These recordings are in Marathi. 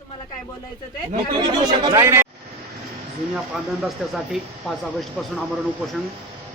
तुम्हाला काय बोलायचं ते? जुन्या पांधन रस्त्यासाठी पाच ऑगस्टपासून आमरण उपोषण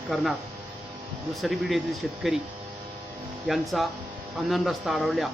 करणार. दुसरी बीड येथील शेतकरी यांचा पांधन रस्ता अडवल्या.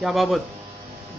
त्याबाबत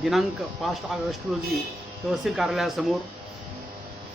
दिनांक पाच ऑगस्ट रोजी तहसील कार्यालयासमोर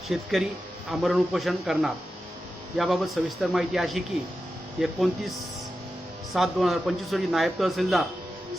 शेतकरी आमरण उपोषण करणार. याबाबत सविस्तर माहिती अशी की एकोणतीस सात दोन हजार पंचवीस रोजी नायब तहसीलदार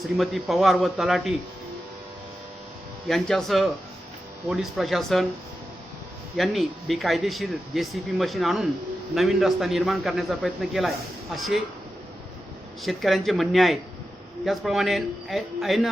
श्रीमती पवार व तलाठी यांच्यासह पोलीस प्रशासन यांनी बेकायदेशीर जे सी पी मशीन आणून नवीन रस्ता निर्माण करण्याचा प्रयत्न केला आहे असे शेतकऱ्यांचे म्हणणे आहे त्याचप्रमाणे ऐ ऐन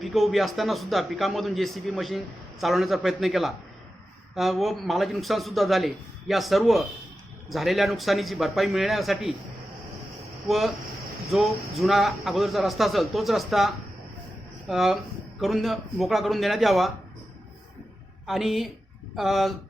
पिकं उभी असतानासुद्धा पिकामधून जे सी पी मशीन चालवण्याचा प्रयत्न केला. व मालाचे नुकसानसुद्धा झाले. या सर्व झालेल्या नुकसानीची भरपाई मिळण्यासाठी व जो जुना अगोदरचा रस्ता असेल तोच रस्ता करून मोकळा करून देण्यात यावा. आणि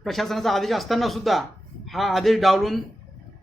प्रशासनाचा आदेश असतानासुद्धा हा आदेश डावलून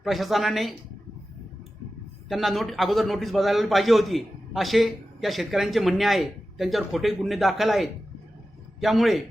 प्रशासनाने त्यांना नोट अगोदर नोटीस बजावली पाहिजे होती. असे त्या शेतकऱ्यांचे म्हणणे आहे. त्यांच्यावर खोटे गुन्हे दाखल आहेत. त्यामुळे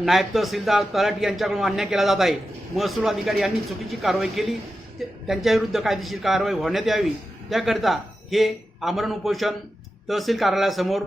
नायब तहसीलदार तलाठी यांच्याकडून अन्याय केला जात आहे. महसूल अधिकारी यांनी चुकीची कारवाई केली. ते- त्यांच्याविरुद्ध कायदेशीर कारवाई होण्यात यावी. त्याकरिता हे आमरण उपोषण तहसील कार्यालयासमोर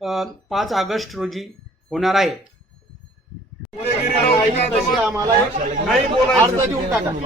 पाच ऑगस्ट रोजी होणार आहे.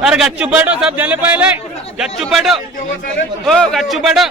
अरे गच्चू बैठो सब झाले पहिले. गच्चू बैठो हो गच्चू बैठो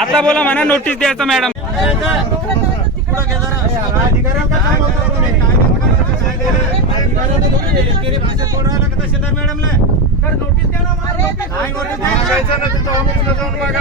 आता बोला म्हणा नोटीस द्यायचं मॅडम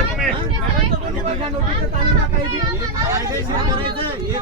तुम्ही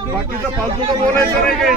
बाकीचं फालतू बोलायचं नाही काही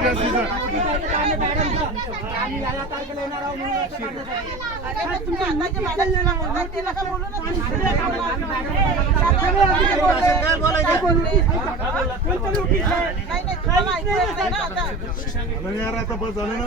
यार आता बस झालं ना.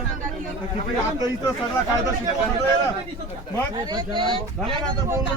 किती आता इथं सगळा कायदा शिकवतोय ना. मग? झालं ना आता बोलणं?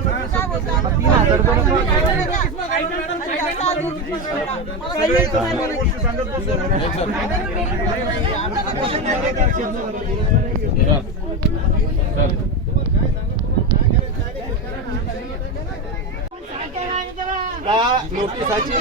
नोटिसाची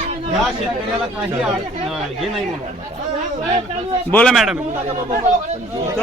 शेतकऱ्याला काही हे नाही म्हणून बोला मॅडम.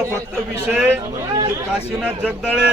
फक्त विषय काशीनाथ जगदाळे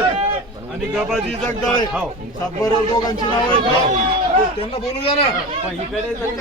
आणि गबाजी जगदाळे. सातबारा दोघांची नाव आहेत ना? तो त्यांना बोलू द्या ना. पण इकडे जरी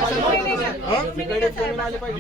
हा? मी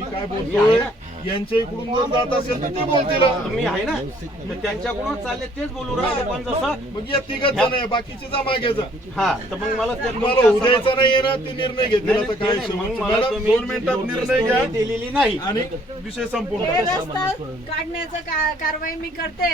काय बोलतोय? यांच्या इकडून जर जात असेल तर ते बोलतील. तुम्ही आहे ना? तर त्यांच्याकडून चालले तेच बोलू राहिले. पण जसं मग या तिघच जण आहे. बाकीचे जमा घ्यायचा हा तर मग मला तुम्हाला उद्यायचा नाहीये ना? ते निर्णय घेतलेला तर काय मग दोन मिनिटात निर्णय घ्या. दिलेली नाही. आणि विषय हे. रस्ता काढण्याचं कारवाई मी करते.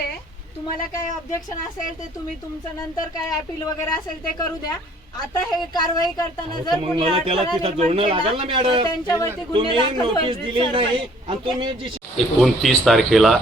तुम्हाला काही ऑब्जेक्शन असेल ते तुम्ही तुमचं नंतर काय अपील वगैरे असेल ते करू द्या. आता हे कारवाई करताना जर मग कुणी मला त्याला तिथं जोडणं लागेल ना मॅडम. त्यांच्यावरती तुम्ही नोटीस. दिली नाही आणि तुम्ही जी एकोणतीस तारखेला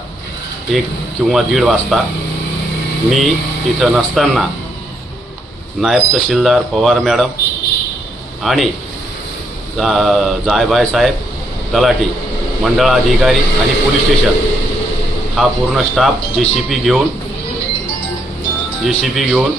एक किंवा दीड वाजता मी तिथं नसताना नायब तहसीलदार पवार मॅडम आणि जा- जायभाई साहेब तलाठी मंडळ अधिकारी आणि पोलीस स्टेशन हा पूर्ण स्टाफ जे सी पी घेऊन जे सी पी घेऊन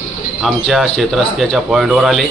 आमच्या शेतरस्त्याच्या पॉईंटवर आले.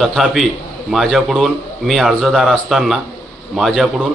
तथापि माझ्याकडून मी अर्जदार असताना माझ्याकडून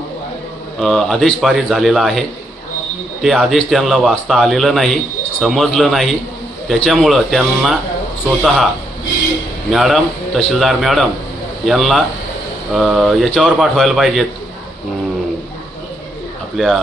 आदेश पारित झालेला आहे. ते आदेश त्यांना वाचता आलेलं नाही समजलं नाही. त्याच्यामुळं त्यांना स्वतः मॅडम तहसीलदार मॅडम यांना याच्यावर पाठवायला पाहिजेत. आपल्या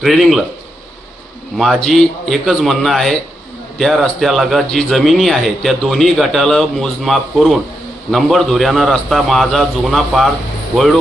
ट्रेनिंगला. माझी एकच म्हणणं आहे त्या रस्त्यालगत जी जमिनी आहे त्या दोन्ही गटाला मोजमाप करून नंबर धुऱ्यानं रस्ता माझा जुना पार वळडू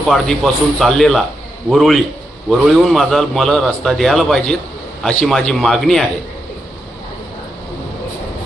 चाललेला वरुळी. वरुळीहून माझा मला रस्ता द्यायला पाहिजेत अशी माझी मागणी आहे.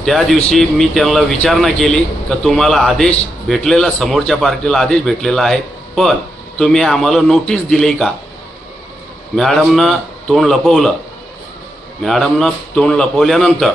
त्या दिवशी मी त्यांना विचारणा केली का तुम्हाला आदेश भेटलेला समोरच्या पार्टीला आदेश भेटलेला आहे पण तुम्ही आम्हाला नोटीस दिली का? मॅडमनं तोंड लपवलं. मॅडमनं तोंड लपवल्यानंतर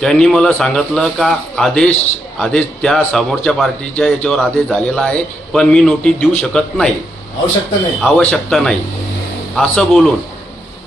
त्यांनी मला सांगितलं का आदेश आदेश त्या समोरच्या पार्टीच्या याच्यावर आदेश झालेला आहे पण मी नोटीस देऊ शकत नाही. आवश्यकता नाही. आवश्यकता नाही. असं बोलून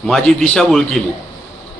माझी दिशाभूल केली.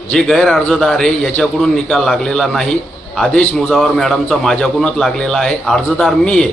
जे गैर अर्जदार आहे याच्याकडून निकाल लागलेला नाही. आदेश मुजावर मॅडमचा माझ्याकडूनच लागलेला आहे. अर्जदार मी आहे.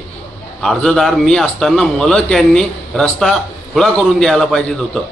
अर्जदार मी असताना मला त्यांनी रस्ता खुला करून द्यायला पाहिजे होतं.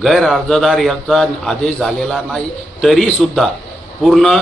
गैर अर्जदार याचा आदेश झालेला नाही तरीसुद्धा पूर्ण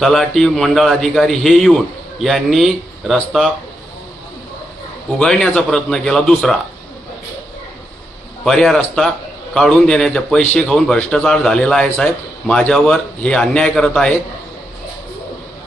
तलाठी मंडळ अधिकारी हे येऊन यांनी रस्ता उघडण्याचा प्रयत्न केला. दुसरा पर्याय रस्ता काढून देण्याचे पैसे खाऊन भ्रष्टाचार झालेला आहे साहेब. माझ्यावर हे अन्याय करत आहे.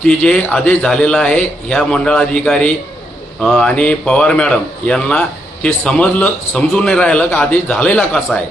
की जे आदेश झालेला आहे ह्या मंडळाधिकारी आणि पवार मॅडम यांना ते समजलं समजून नाही राहिलं का आदेश झालेला कसा आहे?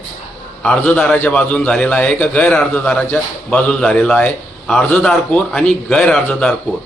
अर्जदाराच्या बाजून झालेला आहे का गैर अर्जदाराच्या बाजूला झालेला आहे? अर्जदार कोण आणि गैर अर्जदार कोण?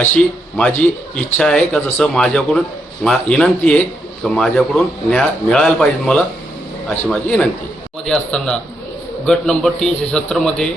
अशी माझी इच्छा आहे का जसं माझ्याकडून मा विनंती आहे का माझ्याकडून न्याय मिळायला पाहिजे मला अशी माझी विनंती आहे. मध्ये असताना गट नंबर तीनशे सत्तरमध्ये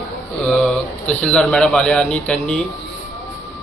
तहसीलदार मॅडम आल्या आणि त्यांनी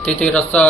तेथे रस्ता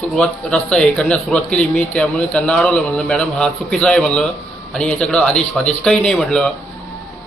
सुरुवात रस्ता हे करण्यास सुरुवात केली. मी त्यामुळे त्यांना अडवलं. म्हणलं मॅडम हा चुकीचा आहे. म्हणलं आणि याच्याकडं आदेश फादेश काही नाही म्हटलं.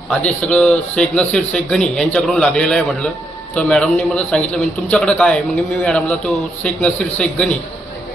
आदेश सगळं शेख नसीर शेख गनी यांच्याकडून लागलेलं आहे म्हटलं. तर मॅडमने मला सांगितलं म्हणजे तुमच्याकडं काय आहे? मग मी मॅडमला तो शेख नसीर शेख गनी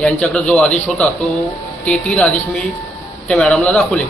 यांच्याकडं जो आदेश होता तो ते तीन आदेश मी त्या मॅडमला दाखवले.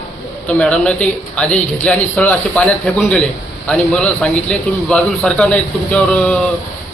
तर मॅडमने ते आदेश घेतले आणि सरळ असे पाण्यात फेकून गेले. आणि मला सांगितले तुम्ही बाजूला सरकार नाही तुमच्यावर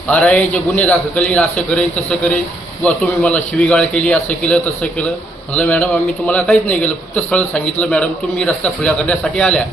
आर आय जे गुन्हे दाखल करेन असं करेन तसं करेन. किंवा तुम्ही मला शिवीगाळ केली असं केलं तसं केलं. म्हटलं मॅडम आम्ही तुम्हाला काहीच नाही केलं फक्त सरळ सांगितलं मॅडम तुम्ही रस्ता खुल्या करण्यासाठी आल्या.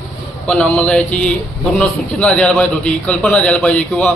पण आम्हाला याची पूर्ण सूचना द्यायला पाहिजे होती कल्पना द्यायला पाहिजे किंवा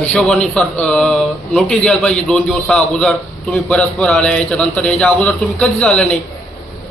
हिशोबानुसार नोटीस द्यायला पाहिजे दोन दिवसा अगोदर तुम्ही परस्पर आल्या याच्यानंतर याच्या अगोदर तुम्ही कधीच आल्या नाही.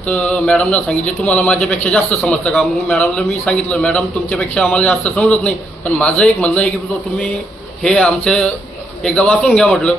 तर मॅडमनं सांगितले तुम्हाला माझ्यापेक्षा जास्त समजतं का? मग मॅडमला मी सांगितलं मॅडम तुमच्यापेक्षा आम्हाला जास्त समजत नाही. पण माझं एक म्हणणं आहे की तुम्ही हे आमचं एकदा वाचून घ्या म्हटलं.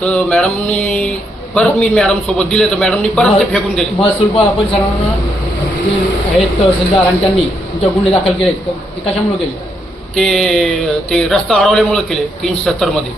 तर मॅडमनी परत मी मॅडमसोबत दिले तर मॅडमनी परत ते फेकून दिले. महसूल प- परिसरानं जे आहेत तहसीलदार आणि त्यांनी तुमच्या गुन्हे दाखल केले ते कशामुळे केले? ते ते रस्ता अडवल्यामुळे केले तीनशे सत्तरमध्ये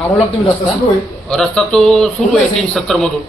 अडवला का तुम्ही रस्ता? सुरू आहे. रस्ता तो सुरू आहे तीनशे सत्तरमधून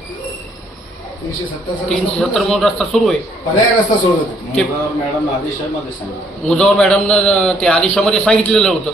तीनशे सत्तर तीनशे सत्तरमधून रस्ता सुरू आहे. पर्याय रस्ता सोडत होते ते मॅडम आदेशामध्ये सांगितलं. मुजावर मॅडमनं ते आदेशामध्ये सांगितलेलं होतं.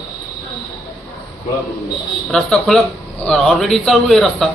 रस्ता खुला ऑलरेडी चालू आहे रस्ता.